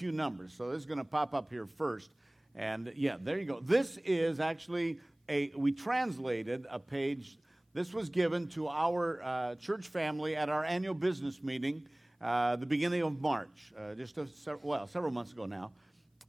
Few numbers. So this is going to pop up here first. And yeah, there you go. This is actually a, we translated a page. This was given to our uh, church family at our annual business meeting, uh, the beginning of March, uh, just a, well, several months ago now.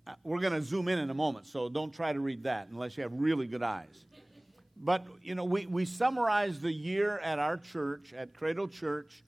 Uh, we're going to zoom in in a moment, so don't try to read that unless you have really good eyes. But, you know, we, we summarized the year at our church, at Cradle Church,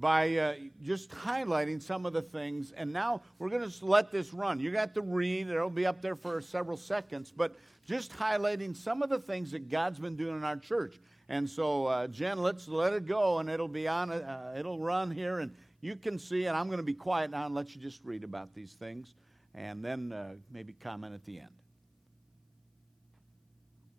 by uh, just highlighting some of the things. And now we're going to let this run. You got to read, it'll be up there for several seconds, but just highlighting some of the things that God's been doing in our church. And so, uh, Jen, let's let it go, and it'll be on, uh, it'll run here, and you can see, and I'm going to be quiet now and let you just read about these things, and then uh, maybe comment at the end.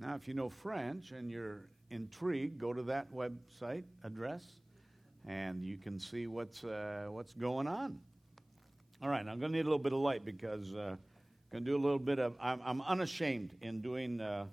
Now, if you know French and you're intrigued, go to that website address and you can see what's, uh, what's going on. All right, I'm going to need a little bit of light because uh, I'm going to do a little bit of, I'm, I'm unashamed in doing uh,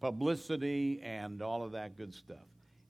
publicity and all of that good stuff.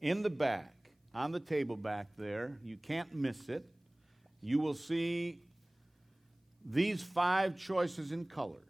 In the back, on the table back there, you can't miss it, you will see these five choices in color.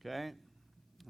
Okay?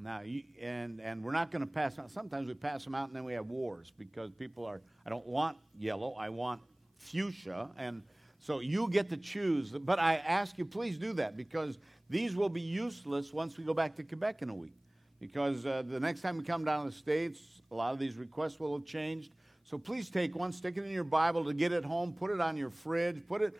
Now, you, and, and we're not going to pass out. Sometimes we pass them out and then we have wars because people are, I don't want yellow, I want fuchsia. And so you get to choose. But I ask you, please do that because these will be useless once we go back to Quebec in a week. Because uh, the next time we come down to the States, a lot of these requests will have changed. So please take one, stick it in your Bible to get it home, put it on your fridge, put it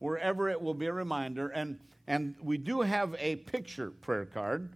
wherever it will be a reminder. And, and we do have a picture prayer card.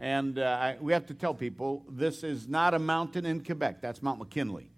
And uh, I, we have to tell people this is not a mountain in Quebec. That's Mount McKinley.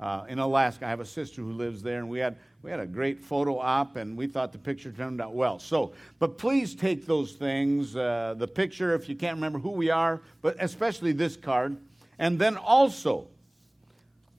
Uh, in Alaska, I have a sister who lives there, and we had, we had a great photo op, and we thought the picture turned out well. So, but please take those things uh, the picture, if you can't remember who we are, but especially this card. And then also,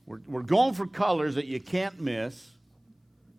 we're, we're going for colors that you can't miss.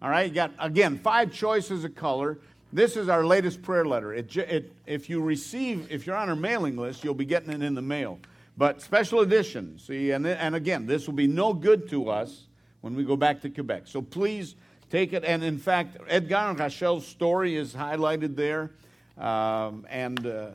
All right, you got, again, five choices of color. This is our latest prayer letter. It, it, if you receive, if you're on our mailing list, you'll be getting it in the mail. But special edition, see, and, and again, this will be no good to us when we go back to Quebec. So please take it. And in fact, Edgar and Rachel's story is highlighted there. Um, and uh,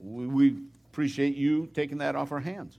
we, we appreciate you taking that off our hands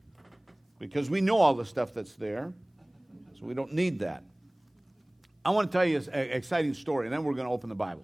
because we know all the stuff that's there. So we don't need that. I want to tell you an exciting story, and then we're going to open the Bible.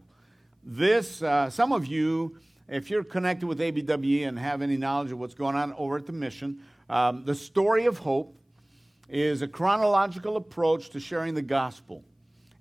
This, uh, some of you, if you're connected with ABWE and have any knowledge of what's going on over at the mission, um, the story of hope is a chronological approach to sharing the gospel.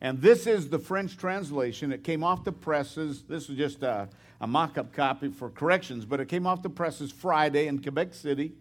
And this is the French translation. It came off the presses. This is just a, a mock up copy for corrections, but it came off the presses Friday in Quebec City.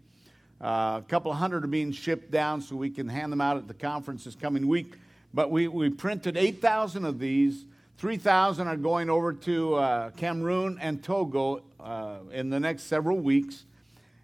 Uh, a couple of hundred are being shipped down so we can hand them out at the conference this coming week. But we, we printed 8,000 of these 3,000 are going over to uh, Cameroon and Togo uh, in the next several weeks.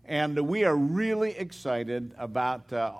And we are really excited about uh,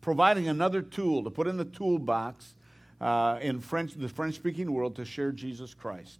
providing another tool to put in the toolbox uh, in French, the French speaking world to share Jesus Christ.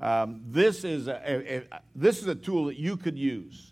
Um, this, is a, a, a, this is a tool that you could use.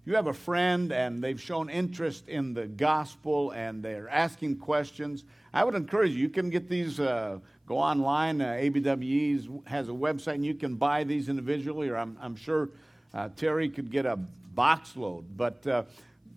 If you have a friend and they've shown interest in the gospel and they're asking questions, I would encourage you. You can get these uh, Go online. Uh, ABWE has a website, and you can buy these individually, or I'm, I'm sure uh, Terry could get a box load. But uh,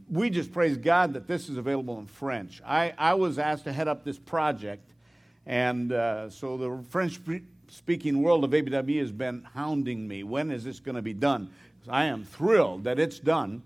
we just praise God that this is available in French. I, I was asked to head up this project, and uh, so the French speaking world of ABWE has been hounding me. When is this going to be done? I am thrilled that it's done,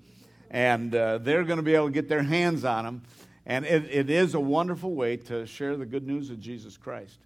and uh, they're going to be able to get their hands on them. And it, it is a wonderful way to share the good news of Jesus Christ.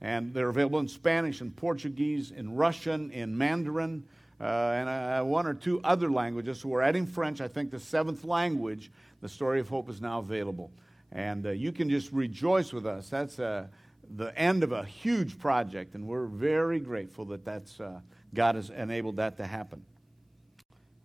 And they're available in Spanish and Portuguese, in Russian, in Mandarin, uh, and uh, one or two other languages. So we're adding French, I think the seventh language. The Story of Hope is now available. And uh, you can just rejoice with us. That's, uh, the end of a huge project, and we're very grateful that that's, uh, God has enabled that to happen.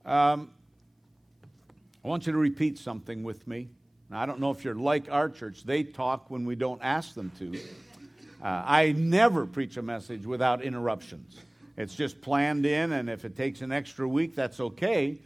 Um, I want you to repeat something with me. Now, I don't know if you're like our church, they talk when we don't ask them to. Uh, I never preach a message without interruptions. It's just planned in, and if it takes an extra week, that's okay.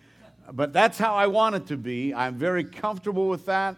But that's how I want it to be. I'm very comfortable with that.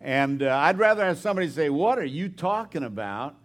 And uh, I'd rather have somebody say, What are you talking about?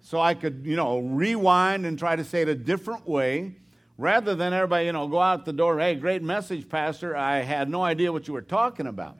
So I could, you know, rewind and try to say it a different way rather than everybody, you know, go out the door, Hey, great message, Pastor. I had no idea what you were talking about.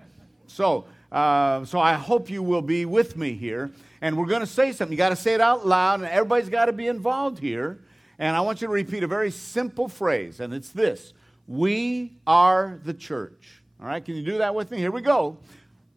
So, uh, so I hope you will be with me here. And we're going to say something. You got to say it out loud, and everybody's got to be involved here. And I want you to repeat a very simple phrase, and it's this We are the church. All right, can you do that with me? Here we go.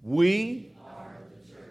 We are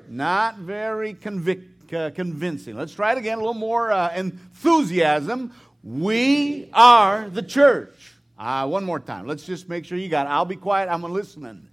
not very convic- uh, convincing. Let's try it again, a little more uh, enthusiasm. We are the church. Uh, one more time. Let's just make sure you got it. I'll be quiet. I'm listening.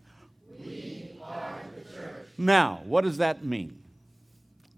We are the church. Now, what does that mean?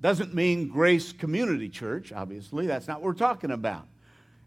Doesn't mean Grace Community Church, obviously. That's not what we're talking about.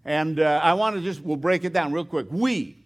And uh, I want to just, we'll break it down real quick. We.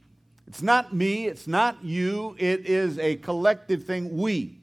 It's not me, it's not you, it is a collective thing. We.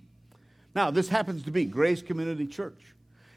Now, this happens to be Grace Community Church.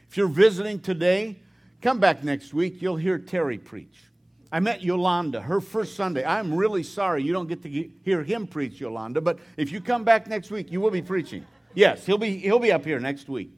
If you're visiting today, come back next week. You'll hear Terry preach. I met Yolanda her first Sunday. I'm really sorry you don't get to hear him preach, Yolanda, but if you come back next week, you will be preaching. Yes, he'll be, he'll be up here next week.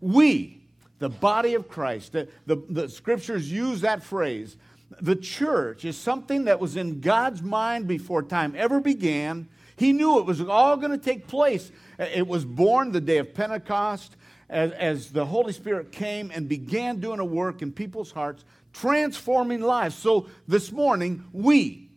We, the body of Christ, the, the, the scriptures use that phrase. The church is something that was in God's mind before time ever began. He knew it was all going to take place. It was born the day of Pentecost as, as the Holy Spirit came and began doing a work in people's hearts, transforming lives. So this morning, we,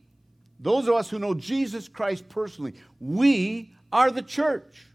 those of us who know Jesus Christ personally, we are the church.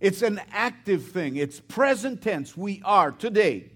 It's an active thing, it's present tense. We are today.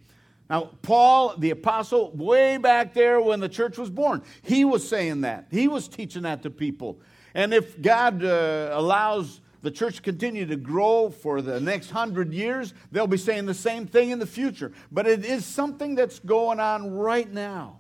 Now, Paul, the apostle, way back there when the church was born, he was saying that. He was teaching that to people. And if God uh, allows the church to continue to grow for the next hundred years, they'll be saying the same thing in the future. But it is something that's going on right now.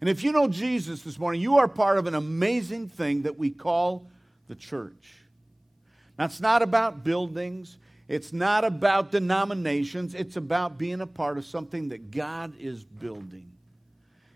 And if you know Jesus this morning, you are part of an amazing thing that we call the church. Now, it's not about buildings, it's not about denominations, it's about being a part of something that God is building.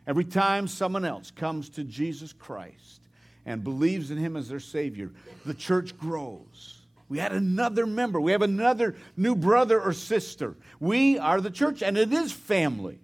Every time someone else comes to Jesus Christ and believes in Him as their Savior, the church grows. We had another member. We have another new brother or sister. We are the church, and it is family.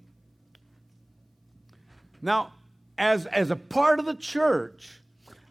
Now, as, as a part of the church,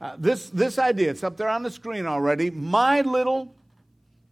uh, this, this idea, it's up there on the screen already. My little,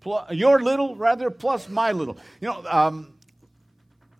plus, your little, rather, plus my little. You know, um,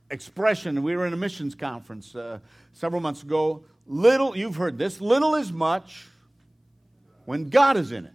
expression, we were in a missions conference uh, several months ago. Little, you've heard this, little is much when God is in it.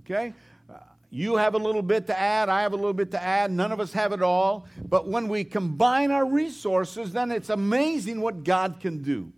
Okay? Uh, you have a little bit to add, I have a little bit to add, none of us have it all. But when we combine our resources, then it's amazing what God can do.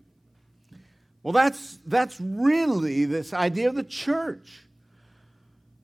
Well, that's, that's really this idea of the church.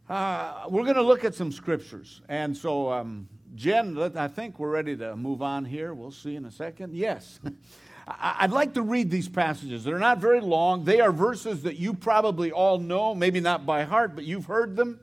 Uh, we're going to look at some scriptures. And so, um, Jen, I think we're ready to move on here. We'll see in a second. Yes. I'd like to read these passages. They're not very long. They are verses that you probably all know, maybe not by heart, but you've heard them.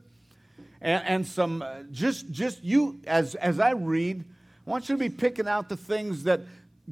And, and some, uh, just, just you, as, as I read, I want you to be picking out the things that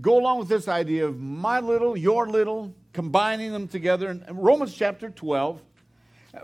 go along with this idea of my little, your little, combining them together. In Romans chapter 12,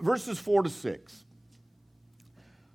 verses 4 to 6.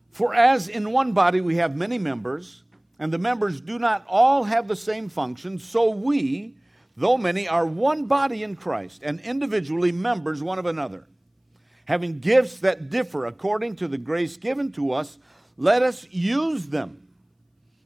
For as in one body we have many members, and the members do not all have the same function, so we, though many, are one body in Christ, and individually members one of another. Having gifts that differ according to the grace given to us, let us use them.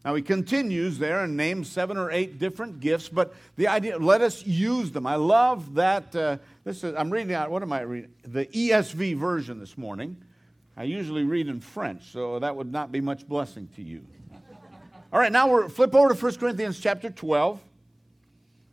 Now he continues there and names seven or eight different gifts, but the idea, let us use them. I love that. Uh, this is, I'm reading out, what am I reading? The ESV version this morning. I usually read in French, so that would not be much blessing to you. All right, now we're flip over to 1 Corinthians chapter 12,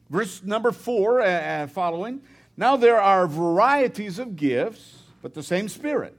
verse number 4 uh, uh, following. Now there are varieties of gifts, but the same Spirit.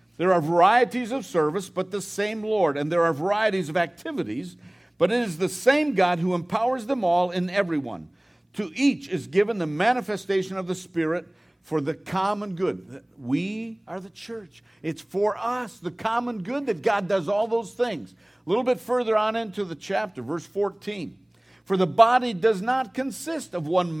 There are varieties of service, but the same Lord. And there are varieties of activities, But it is the same God who empowers them all in everyone. To each is given the manifestation of the Spirit for the common good. We are the church. It's for us, the common good, that God does all those things. A little bit further on into the chapter, verse 14. For the body does not consist of one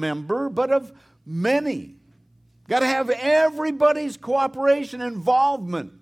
member, but of many. Got to have everybody's cooperation, involvement.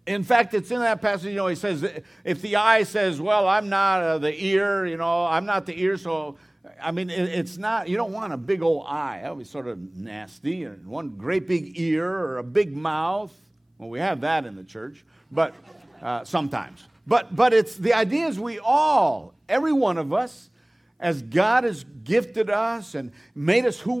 In fact, it's in that passage, you know, he says, if the eye says, well, I'm not uh, the ear, you know, I'm not the ear, so, I mean, it, it's not, you don't want a big old eye. That would be sort of nasty. And one great big ear or a big mouth. Well, we have that in the church, but uh, sometimes. But, but it's the idea is we all, every one of us, as God has gifted us and made us who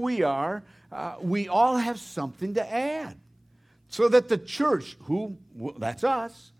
we are, uh, we all have something to add so that the church, who that's us,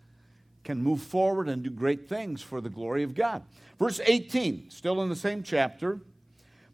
can move forward and do great things for the glory of God. Verse 18, still in the same chapter.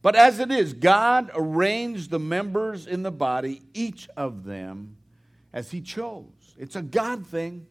But as it is, God arranged the members in the body, each of them as He chose. It's a God thing.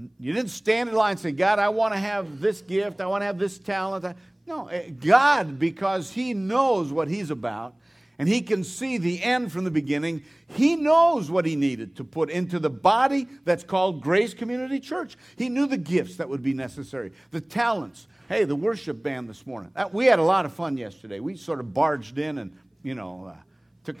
You didn't stand in line and say, God, I want to have this gift, I want to have this talent. No, eh, God, because He knows what He's about, and he can see the end from the beginning. He knows what he needed to put into the body that's called Grace Community Church. He knew the gifts that would be necessary, the talents. Hey, the worship band this morning. We had a lot of fun yesterday. We sort of barged in and, you know, uh, took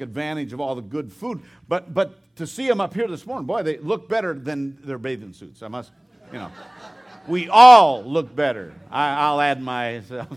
advantage of all the good food. But, but to see them up here this morning, boy, they look better than their bathing suits. I must, you know. we all look better. I, will add myself.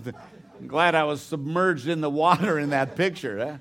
I'm glad I was submerged in the water in that picture.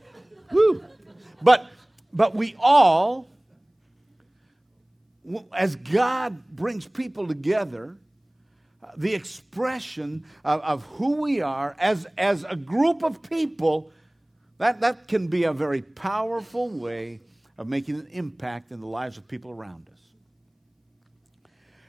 Woo. But, but we all, as God brings people together, the expression of, of, who we are as, as a group of people, that, that can be a very powerful way of making an impact in the lives of people around us.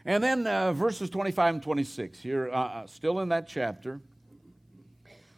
And then uh, verses 25 and 26, here, uh, uh still in that chapter.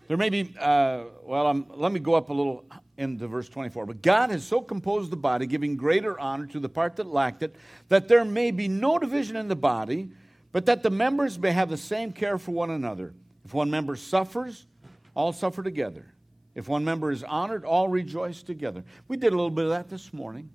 There may be, uh, well, um, let me go up a little into verse 24. But God has so composed the body, giving greater honor to the part that lacked it, that there may be no division in the body, but that the members may have the same care for one another. If one member suffers, all suffer together. If one member is honored, all rejoice together. We did a little bit of that this morning.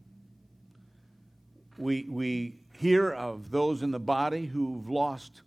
We, we hear of those in the body who've lost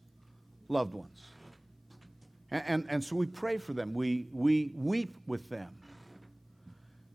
loved ones. And, and, and so we pray for them. We, we weep with them.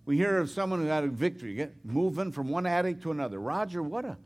We hear of someone who had a victory, moving from one attic to another. Roger, what a.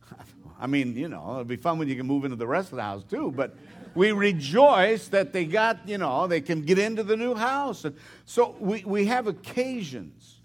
I mean, you know, it'll be fun when you can move into the rest of the house too, but we rejoice that they got, you know, they can get into the new house. And so we, we have occasions.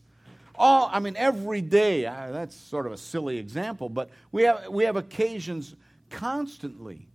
All, I mean, every day, uh, that's sort of a silly example, but we have, we have occasions constantly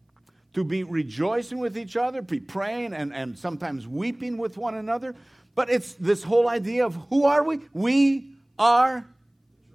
to be rejoicing with each other, be praying and, and sometimes weeping with one another. But it's this whole idea of who are we? We are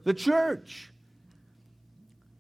the church.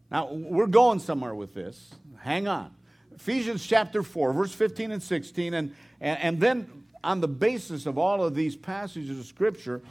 Now, we're going somewhere with this. Hang on. Ephesians chapter 4, verse 15 and 16. And, and, and then, on the basis of all of these passages of Scripture,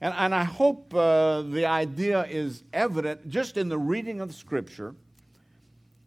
and, and I hope uh, the idea is evident just in the reading of the Scripture.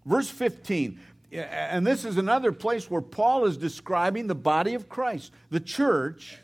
Verse 15, and this is another place where Paul is describing the body of Christ, the church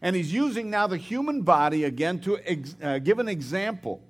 and he's using now the human body again to ex- uh, give an example.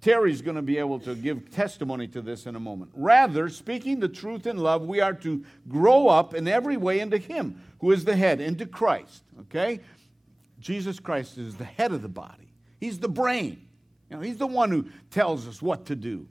Terry's going to be able to give testimony to this in a moment. Rather, speaking the truth in love, we are to grow up in every way into Him who is the head, into Christ. Okay? Jesus Christ is the head of the body, He's the brain. You know, he's the one who tells us what to do.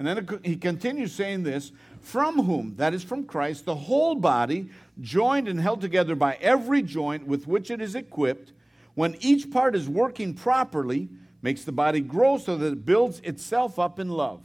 And then he continues saying this from whom, that is from Christ, the whole body, joined and held together by every joint with which it is equipped, when each part is working properly, makes the body grow so that it builds itself up in love.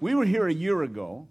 We were here a year ago.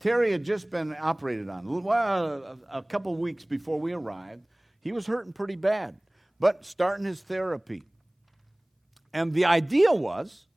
Terry had just been operated on. Well, a couple weeks before we arrived, he was hurting pretty bad, but starting his therapy. And the idea was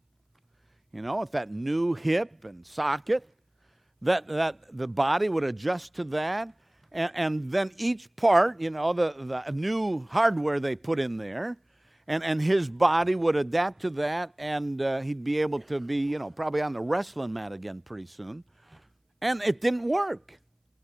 you know, with that new hip and socket, that, that the body would adjust to that. And, and then each part, you know, the, the new hardware they put in there, and, and his body would adapt to that, and uh, he'd be able to be, you know, probably on the wrestling mat again pretty soon. And it didn't work.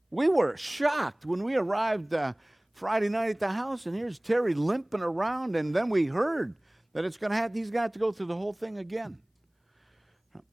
We were shocked when we arrived uh, Friday night at the house, and here's Terry limping around, and then we heard that it's going to have he's going to have to go through the whole thing again.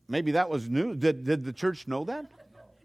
Maybe that was new. Did, did the church know that?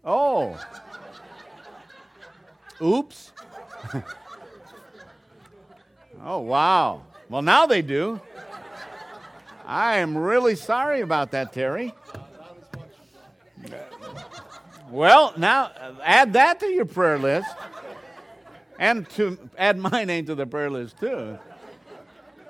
Oh. Oops. oh, wow. Well, now they do. I am really sorry about that, Terry. Well, now add that to your prayer list. And to add my name to the prayer list, too.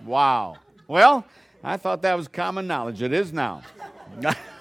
Wow. Well, I thought that was common knowledge. It is now.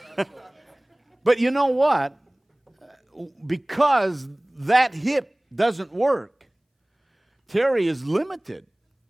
but you know what? Because that hip doesn't work, Terry is limited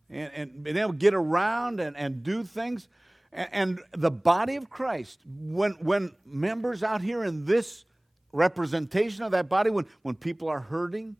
and, and being able to get around and, and do things. And, and the body of Christ, when, when members out here in this representation of that body, when, when people are hurting,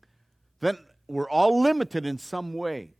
then we're all limited in some way.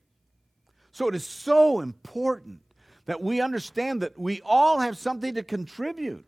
So it is so important that we understand that we all have something to contribute.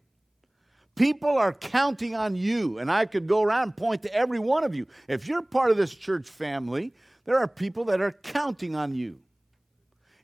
People are counting on you, and I could go around and point to every one of you. If you're part of this church family, there are people that are counting on you.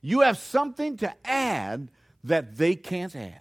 You have something to add that they can't add.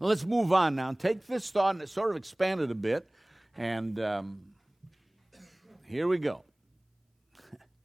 Now, let's move on now and take this thought and it sort of expand it a bit. And um, here we go.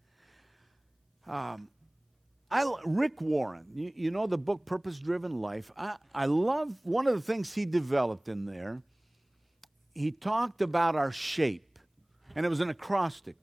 um, I, Rick Warren, you, you know the book Purpose Driven Life. I, I love one of the things he developed in there. He talked about our shape, and it was an acrostic.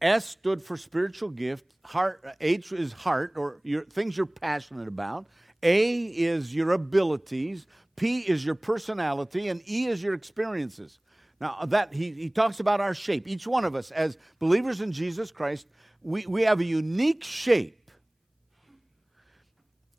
S stood for spiritual gift. Heart, H is heart, or your, things you're passionate about. A is your abilities. P is your personality, and E is your experiences. Now, uh, that he, he talks about our shape. Each one of us, as believers in Jesus Christ, we, we have a unique shape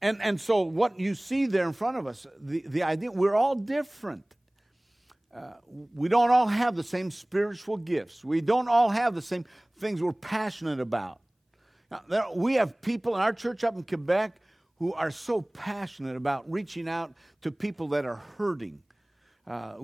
and, and so, what you see there in front of us, the, the idea, we're all different. Uh, we don't all have the same spiritual gifts. We don't all have the same things we're passionate about. Now, there, we have people in our church up in Quebec who are so passionate about reaching out to people that are hurting, uh,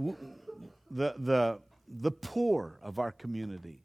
the, the, the poor of our community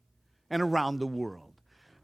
and around the world.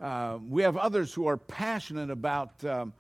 Uh, we have others who are passionate about. Um,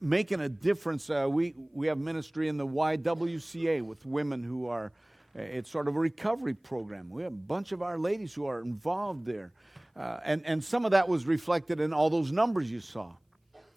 making a difference. Uh, we, we have ministry in the YWCA with women who are, uh, it's sort of a recovery program. We have a bunch of our ladies who are involved there. Uh, and, and some of that was reflected in all those numbers you saw.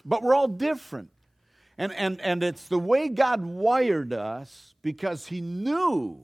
But we're all different. And, and, and it's the way God wired us because He knew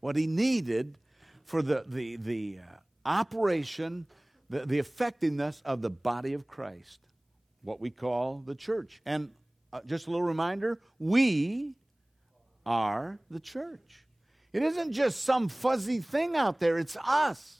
what He needed for the, the, the uh, operation, the, the effectiveness of the body of Christ what we call the church. And uh, just a little reminder we are the church. It isn't just some fuzzy thing out there, it's us.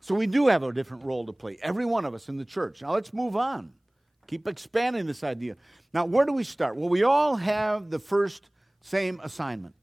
So we do have a different role to play, every one of us in the church. Now let's move on. Keep expanding this idea. Now, where do we start? Well, we all have the first same assignment.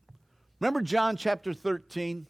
Remember John chapter 13?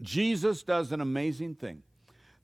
Jesus does an amazing thing.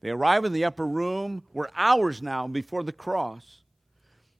They arrive in the upper room. We're hours now before the cross.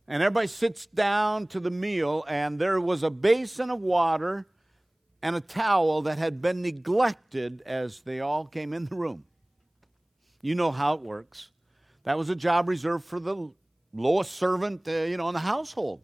And everybody sits down to the meal, and there was a basin of water and a towel that had been neglected as they all came in the room. You know how it works. That was a job reserved for the lowest servant, uh, you know, in the household.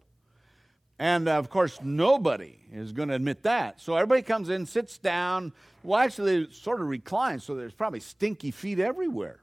And uh, of course, nobody is going to admit that. So everybody comes in, sits down. Well, actually, they sort of recline, so there's probably stinky feet everywhere.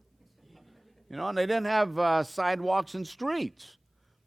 You know, and they didn't have uh, sidewalks and streets.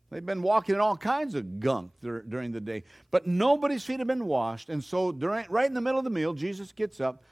They've been walking in all kinds of gunk dur- during the day. But nobody's feet have been washed. And so, during, right in the middle of the meal, Jesus gets up,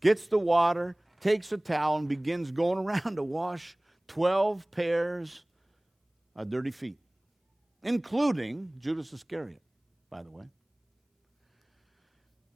gets the water, takes a towel, and begins going around to wash 12 pairs of dirty feet, including Judas Iscariot, by the way.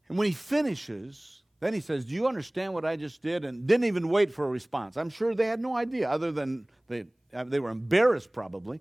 And when he finishes, then he says, Do you understand what I just did? And didn't even wait for a response. I'm sure they had no idea, other than they, uh, they were embarrassed probably.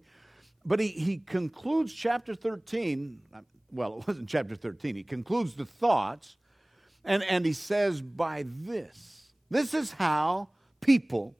But he, he concludes chapter 13. Uh, well, it wasn't chapter 13. He concludes the thoughts, and, and he says, By this, this is how people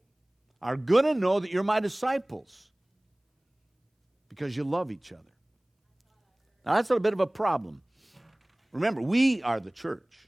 are going to know that you're my disciples because you love each other. Now, that's a bit of a problem. Remember, we are the church.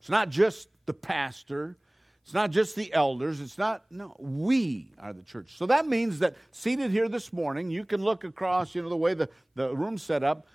It's not just the pastor, it's not just the elders, it's not, no, we are the church. So that means that seated here this morning, you can look across, you know, the way the, the room's set up.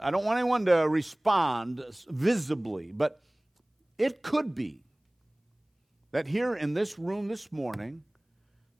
I don't want anyone to respond visibly, but it could be that here in this room this morning,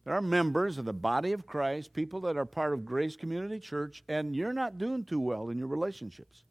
there are members of the body of Christ, people that are part of Grace Community Church, and you're not doing too well in your relationships.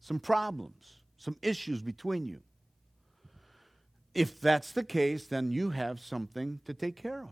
Some problems, some issues between you. If that's the case, then you have something to take care of.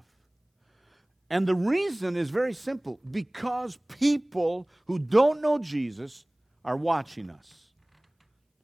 And the reason is very simple because people who don't know Jesus are watching us.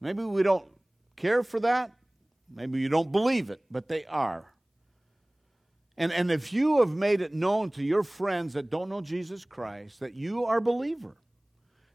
Maybe we don't care for that. Maybe you don't believe it, but they are. And, and if you have made it known to your friends that don't know Jesus Christ that you are a believer,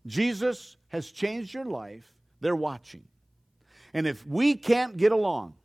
Jesus has changed your life, they're watching. And if we can't get along,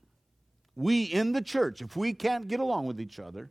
we in the church, if we can't get along with each other,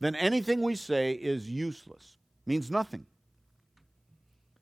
then anything we say is useless, means nothing.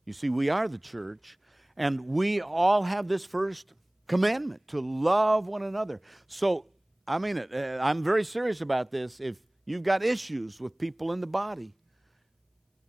You see, we are the church, and we all have this first commandment to love one another. So, I mean it. Uh, I'm very serious about this. If You've got issues with people in the body.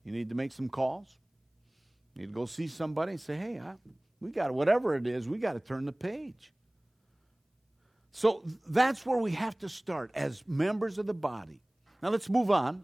You need to make some calls. You need to go see somebody and say, hey, I, we got whatever it is, we got to turn the page. So that's where we have to start as members of the body. Now let's move on.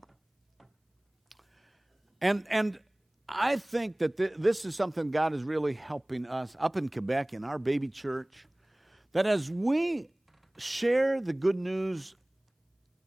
And, and I think that th- this is something God is really helping us up in Quebec in our baby church. That as we share the good news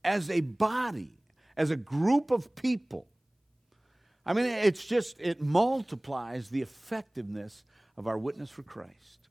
as a body, as a group of people. I mean, it's just, it multiplies the effectiveness of our witness for Christ.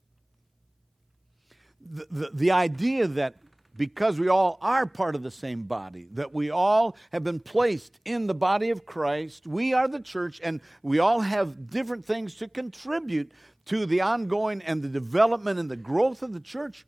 The, the, idea that because we all are part of the same body, that we all have been placed in the body of Christ, we are the church, and we all have different things to contribute to the ongoing and the development and the growth of the church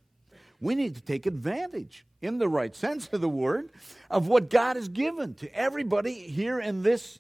we need to take advantage, in the right sense of the word, of what God has given to everybody here in this,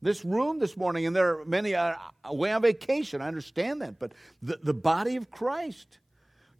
this room this morning. And there are many uh, away on vacation. I understand that. But the, the body of Christ,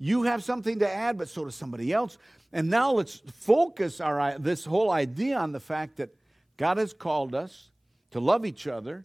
you have something to add, but so does somebody else. And now let's focus our, this whole idea on the fact that God has called us to love each other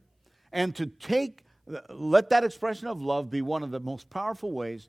and to take, let that expression of love be one of the most powerful ways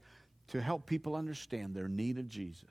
to help people understand their need of Jesus.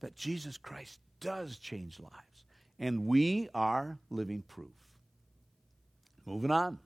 That Jesus Christ does change lives, and we are living proof. Moving on.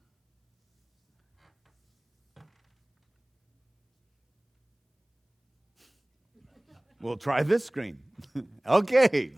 We'll try this screen. okay.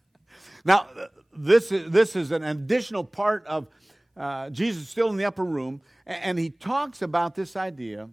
now, this is, this is an additional part of uh, Jesus still in the upper room, and he talks about this idea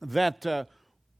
that uh,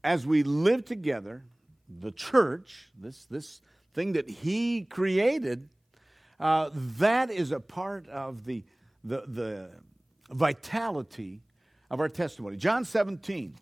as we live together, the church, this, this thing that he created, uh, that is a part of the, the, the vitality of our testimony. John 17.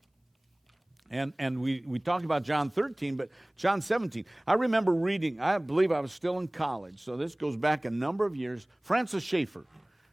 And, and we, we talked about John 13, but John 17. I remember reading, I believe I was still in college, so this goes back a number of years. Francis Schaeffer,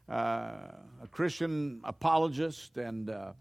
uh, a Christian apologist and uh,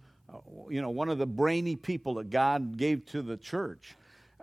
you know, one of the brainy people that God gave to the church.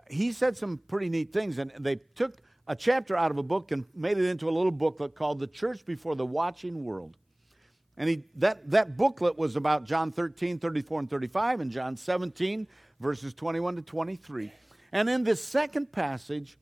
He said some pretty neat things, and they took a chapter out of a book and made it into a little booklet called The Church Before the Watching World. And he, that, that booklet was about John 13, 34, and 35, and John 17, verses 21 to 23. And in this second passage,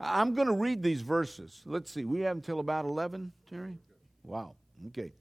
I'm going to read these verses. Let's see, we have until about 11, Terry? Wow, okay.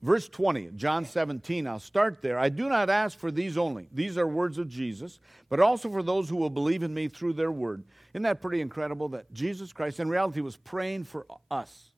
Verse 20, John 17, I'll start there. I do not ask for these only. These are words of Jesus, but also for those who will believe in me through their word. Isn't that pretty incredible that Jesus Christ, in reality, was praying for us?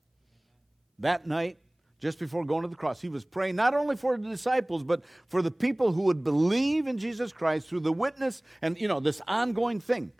That night, just before going to the cross, he was praying not only for the disciples, but for the people who would believe in Jesus Christ through the witness and, you know, this ongoing thing,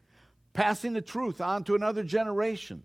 passing the truth on to another generation.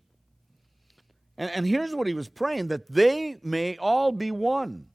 And, and here's what he was praying that they may all be one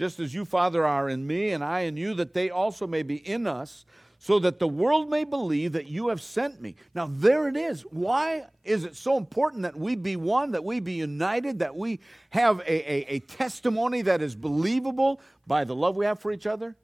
just as you, Father, are in me, and I in you, that they also may be in us, so that the world may believe that you have sent me. Now, there it is. Why is it so important that we be one, that we be united, that we have a, a, a testimony that is believable by the love we have for each other?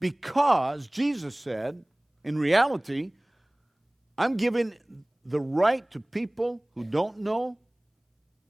Because Jesus said, in reality, I'm giving the right to people who don't know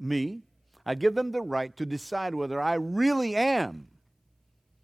me. I give them the right to decide whether I really am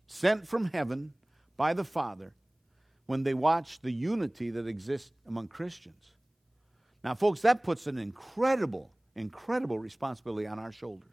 sent from heaven by the Father when they watch the unity that exists among Christians. Now, folks, that puts an incredible, incredible responsibility on our shoulders.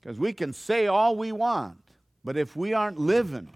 Because we can say all we want, but if we aren't living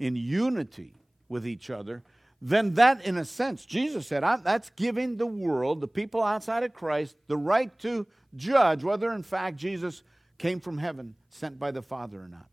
in unity with each other, then that, in a sense, Jesus said, that's giving the world, the people outside of Christ, the right to judge whether, in fact, Jesus came from heaven, sent by the Father or not.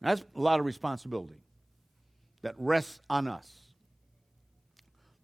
That's a lot of responsibility that rests on us.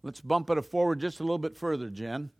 Let's bump it forward just a little bit further, Jen.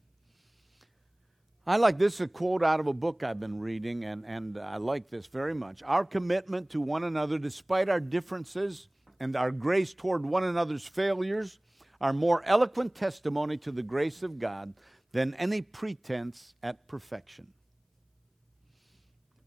I like this a quote out of a book I've been reading, and, and I like this very much. Our commitment to one another, despite our differences and our grace toward one another's failures, are more eloquent testimony to the grace of God than any pretense at perfection.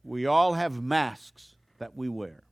We all have masks that we wear.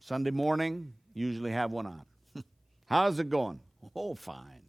Sunday morning, usually have one on. How's it going? Oh, fine.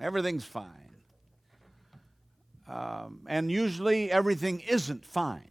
Everything's fine. Um, and usually everything isn't fine.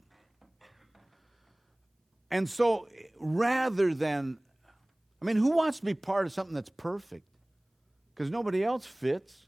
And so rather than, I mean, who wants to be part of something that's perfect? Because nobody else fits.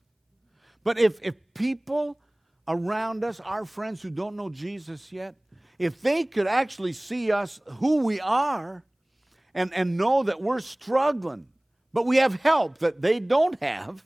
But if, if people around us, our friends who don't know Jesus yet, if they could actually see us who we are and, and know that we're struggling, but we have help that they don't have,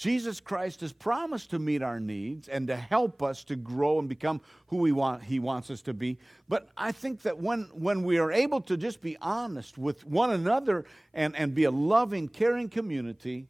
Jesus Christ has promised to meet our needs and to help us to grow and become who we want, He wants us to be. But I think that when, when we are able to just be honest with one another and, and be a loving, caring community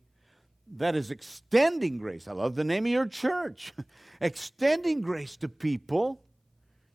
that is extending grace, I love the name of your church, extending grace to people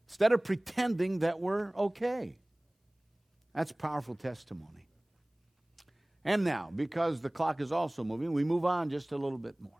instead of pretending that we're okay. That's powerful testimony. And now, because the clock is also moving, we move on just a little bit more.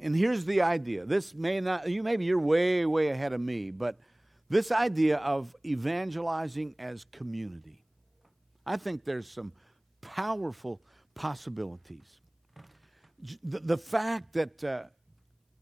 And here's the idea. This may not, you maybe you're way, way ahead of me, but this idea of evangelizing as community. I think there's some powerful possibilities. The, the fact that uh,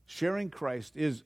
sharing Christ is,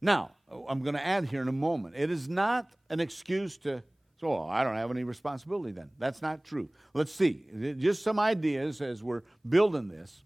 now, I'm going to add here in a moment, it is not an excuse to so well, I don't have any responsibility then. That's not true. Let's see. Just some ideas as we're building this.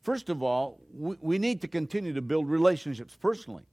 First of all, we, we need to continue to build relationships personally.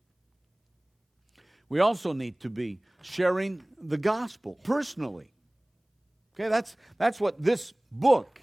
We also need to be sharing the gospel personally. Okay, that's, that's what this book,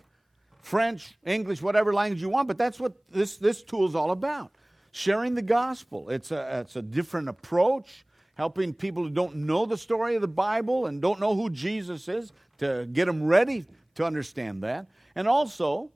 French, English, whatever language you want, but that's what this, this tool is all about. Sharing the gospel. It's a, it's a different approach helping people who don't know the story of the Bible and don't know who Jesus is to get them ready to understand that. And also,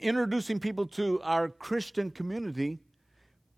introducing people to our Christian community,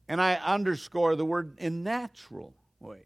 and I underscore the word in natural ways.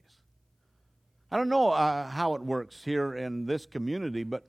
I don't know uh, how it works here in this community, but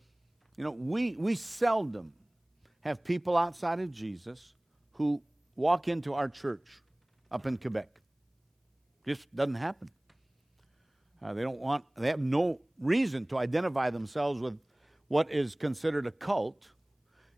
you know, we, we seldom have people outside of Jesus who walk into our church up in Quebec. Just doesn't happen. Uh, they don't want, they have no reason to identify themselves with what is considered a cult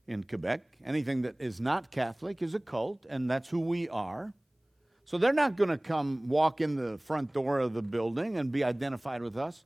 in Quebec. Anything that is not Catholic is a cult, and that's who we are. So they're not going to come walk in the front door of the building and be identified with us.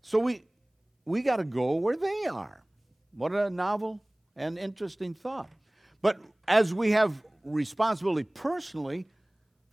So we, we got to go where they are. What a novel and interesting thought. But as we have responsibility personally,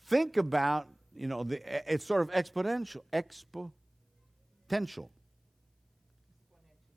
think about you know, the, it's sort of exponential. Exponential.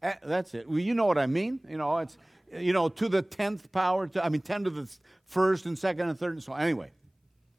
Uh, that's it. Well, you know what I mean. You know, it's you know to the tenth power. To, I mean, ten to the first and second and third and so on. Anyway,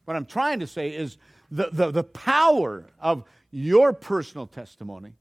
what I'm trying to say is the, the, the power of your personal testimony,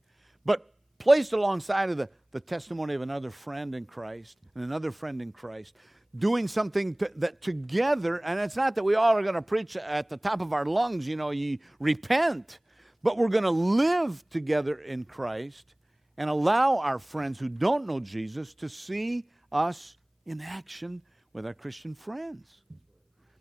but placed alongside of the, the testimony of another friend in Christ and another friend in Christ doing something to, that together, and it's not that we all are going to preach at the top of our lungs, you know, ye repent, but we're going to live together in Christ and allow our friends who don't know Jesus to see us in action with our Christian friends.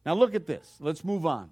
Now, look at this. Let's move on.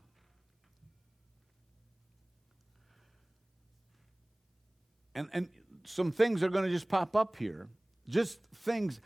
And, and some things are going to just pop up here. Just things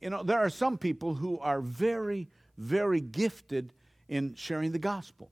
you know, there are some people who are very, very gifted in sharing the gospel.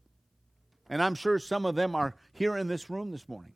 And I'm sure some of them are here in this room this morning.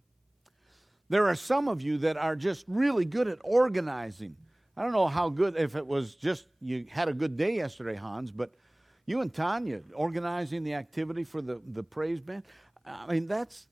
There are some of you that are just really good at organizing. I don't know how good, if it was just you had a good day yesterday, Hans, but you and Tanya organizing the activity for the, the praise band. I mean, that's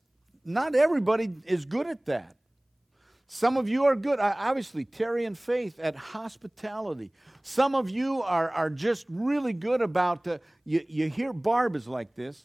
not everybody is good at that. Some of you are good. Obviously, Terry and Faith at hospitality. Some of you are, are just really good about, uh, you, you hear Barb is like this.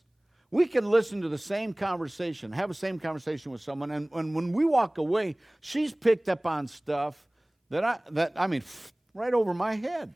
We can listen to the same conversation, have the same conversation with someone, and, and when we walk away, she's picked up on stuff that I, that, I mean, right over my head.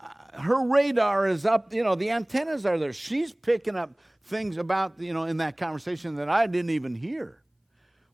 Uh, her radar is up, you know, the antennas are there. She's picking up things about, you know, in that conversation that I didn't even hear.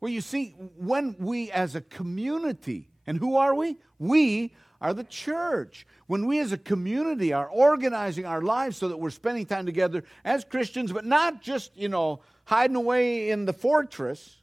Well, you see, when we as a community, and who are we? We are the church. When we as a community are organizing our lives so that we're spending time together as Christians, but not just, you know, hiding away in the fortress,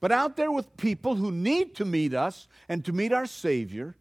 but out there with people who need to meet us and to meet our Savior,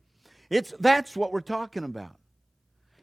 it's, that's what we're talking about.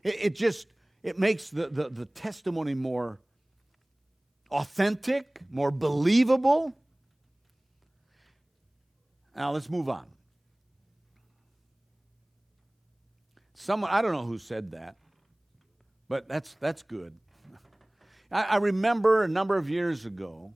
It, it just, it makes the, the, the testimony more authentic, more believable now let's move on. Someone, I don't know who said that, but that's, that's good. I, I remember a number of years ago,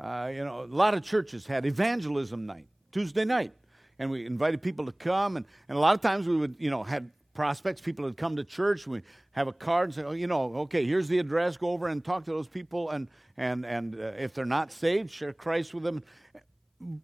uh, you know, a lot of churches had evangelism night, Tuesday night. And we invited people to come, and, and a lot of times we would, you know, had prospects, people would come to church, we have a card and say, oh, you know, okay, here's the address, go over and talk to those people, and, and, and uh, if they're not saved, share Christ with them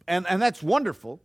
and, and that's wonderful.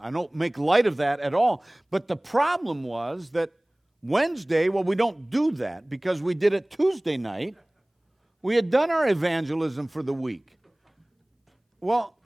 I don't make light of that at all. But the problem was that Wednesday, well, we don't do that because we did it Tuesday night. We had done our evangelism for the week. Well,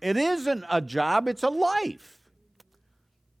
it isn't a job, it's a life.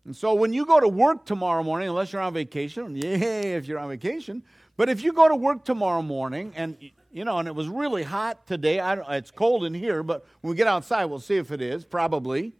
And so when you go to work tomorrow morning, unless you're on vacation, yay if you're on vacation, but if you go to work tomorrow morning and you know, and it was really hot today. I, don't it's cold in here, but when we get outside, we'll see if it is, probably.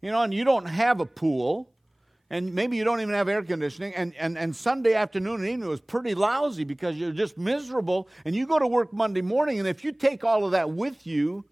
You know, and you don't have a pool, and maybe you don't even have air conditioning, and, and, and Sunday afternoon and evening was pretty lousy because you're just miserable, and you go to work Monday morning, and if you take all of that with you,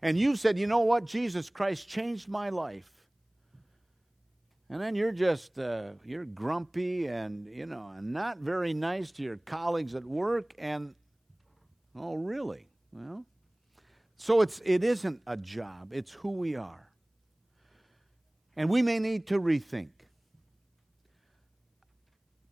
and you said, you know what, Jesus Christ changed my life, and then you're just uh, you're grumpy and you know and not very nice to your colleagues at work and Oh, really? Well, so it's, it isn't a job, it's who we are. And we may need to rethink.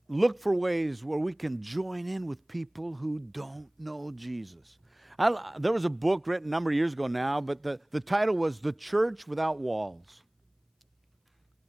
Look for ways where we can join in with people who don't know Jesus. I, there was a book written a number of years ago now, but the, the title was The Church Without Walls.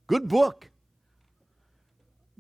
Good book.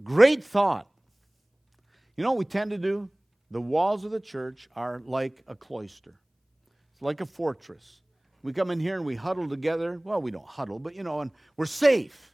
Great thought. You know what we tend to do? The walls of the church are like a cloister, it's like a fortress. We come in here and we huddle together. Well, we don't huddle, but you know, and we're safe.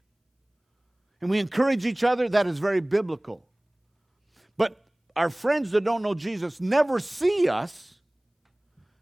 And we encourage each other. That is very biblical. But our friends that don't know Jesus never see us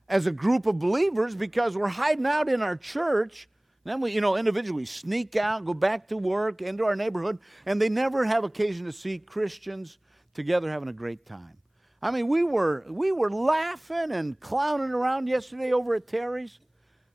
as a group of believers because we're hiding out in our church. Then we, you know, individually sneak out, go back to work, into our neighborhood, and they never have occasion to see Christians together having a great time. I mean, we were, we were laughing and clowning around yesterday over at Terry's.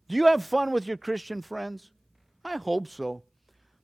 Do you have fun with your Christian friends? I hope so.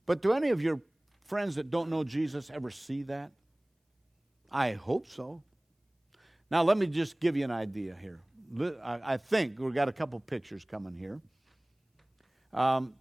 But do any of your friends that don't know Jesus ever see that? I hope so. Now, let me just give you an idea here. I think we've got a couple pictures coming here. Um,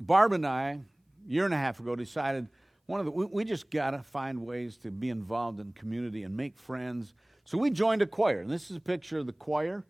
Barb and I, a year and a half ago, decided one of the, we, we just got to find ways to be involved in community and make friends. So we joined a choir, and this is a picture of the choir.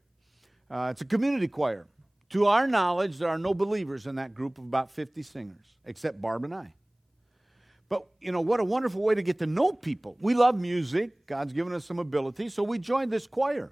Uh, it's a community choir. To our knowledge, there are no believers in that group of about 50 singers, except Barb and I. But, you know, what a wonderful way to get to know people. We love music, God's given us some ability, so we joined this choir.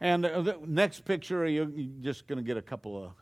And uh, the next picture, you're just going to get a couple of.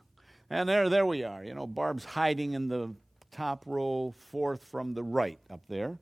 And there, there we are. You know, Barb's hiding in the top row, fourth from the right up there.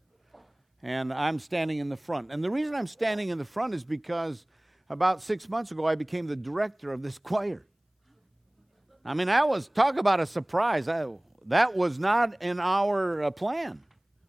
And I'm standing in the front. And the reason I'm standing in the front is because about six months ago, I became the director of this choir. I mean, that was, talk about a surprise. I, that was not in our uh, plan.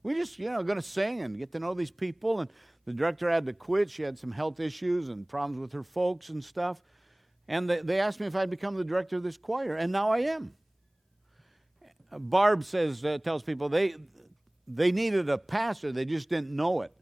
We just, you know, going to sing and get to know these people. And the director had to quit. She had some health issues and problems with her folks and stuff. And they, they asked me if I'd become the director of this choir, and now I am. Barb says, uh, tells people they, they needed a pastor, they just didn't know it.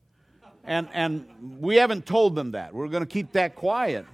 And, and we haven't told them that. We're going to keep that quiet.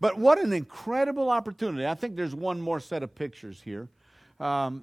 But what an incredible opportunity. I think there's one more set of pictures here. Um,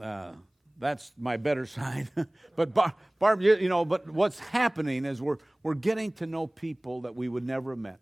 uh, that's my better side. but Bar- Barb, you, you, know, but what's happening is we're, we're getting to know people that we would never have met.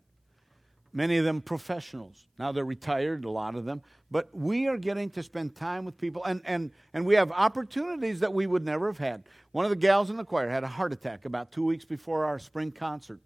Many of them professionals. Now they're retired, a lot of them. But we are getting to spend time with people, and, and, and we have opportunities that we would never have had. One of the gals in the choir had a heart attack about two weeks before our spring concert.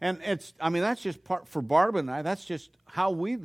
And it's, I mean, that's just part, for Barb and I, that's just how we,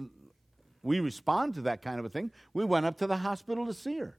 we respond to that kind of a thing. We went up to the hospital to see her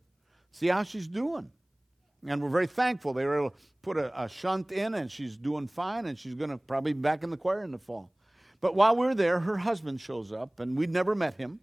see how she's doing. And we're very thankful they were able to put a, a shunt in, and she's doing fine, and she's going to probably be back in the choir in the fall. But while we're there, her husband shows up, and we'd never met him.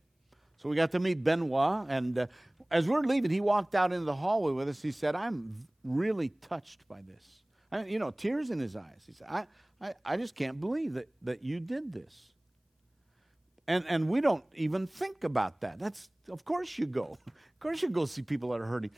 So we got to meet Benoit, and uh, as we're leaving, he walked out into the hallway with us. He said, I'm really touched by this. I, you know, tears in his eyes. He said, I, I, I just can't believe that, that you did this. And, and we don't even think about that. That's, of course, you go. Of course, you go see people that are hurting.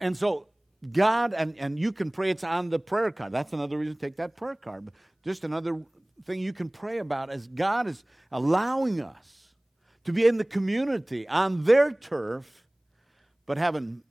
And so, God, and, and you can pray, it's on the prayer card. That's another reason to take that prayer card. But just another thing you can pray about as God is allowing us to be in the community on their turf, but having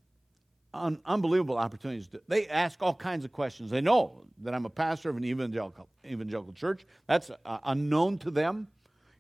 un- unbelievable opportunities. They ask all kinds of questions. They know that I'm a pastor of an evangelical, evangelical church. That's uh, unknown to them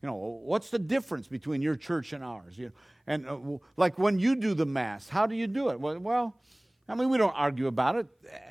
you know, what's the difference between your church and ours? You know, and uh, like when you do the mass, how do you do it? Well I mean, we don't argue about it.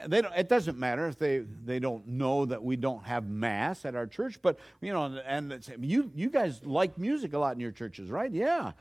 They don't, it doesn't matter if they, they don't know that we don't have mass at our church. But you know, and you you guys like music a lot in your churches, right? Yeah.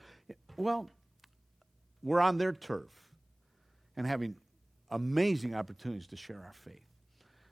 Well, we're on their turf, and having amazing opportunities to share our faith.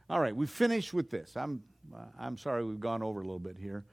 All right, we finished with this. I'm uh, I'm sorry we've gone over a little bit here.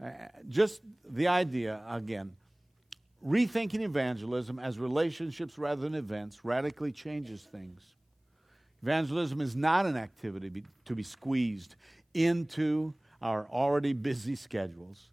Uh, just the idea, again, rethinking evangelism as relationships rather than events radically changes things. Evangelism is not an activity to be squeezed into our already busy schedules,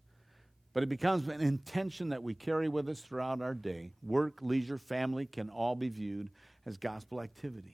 but it becomes an intention that we carry with us throughout our day. Work, leisure, family can all be viewed as gospel activities.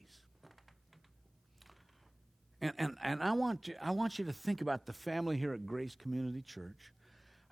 And, and, and I, want you, I want you to think about the family here at Grace Community Church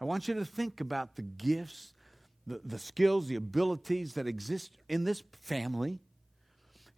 I want you to think about the gifts, the, the skills, the abilities that exist in this family.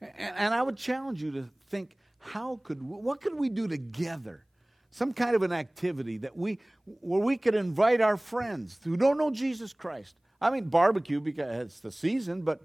And, and I would challenge you to think how could what could we do together? Some kind of an activity that we where we could invite our friends who don't know Jesus Christ. I mean barbecue because it's the season, but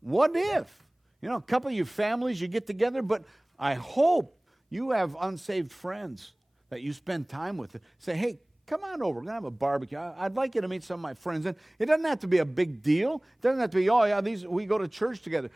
what if? You know, a couple of your families you get together, but I hope you have unsaved friends that you spend time with. Say, hey, Come on over. We're going to have a barbecue. I'd like you to meet some of my friends. And it doesn't have to be a big deal. It doesn't have to be, oh, yeah, these, we go to church together.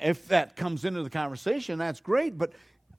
If that comes into the conversation, that's great. But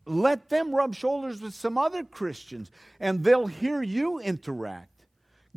let them rub shoulders with some other Christians, and they'll hear you interact.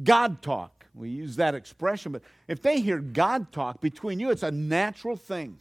God talk. We use that expression, but if they hear God talk between you, it's a natural thing.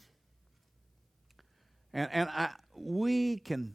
And, and I, we can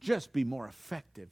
just be more effective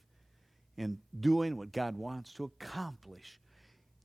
in doing what God wants to accomplish,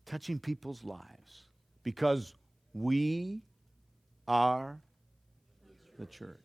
touching people's lives, because we are the church.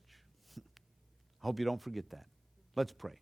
I hope you don't forget that. Let's pray.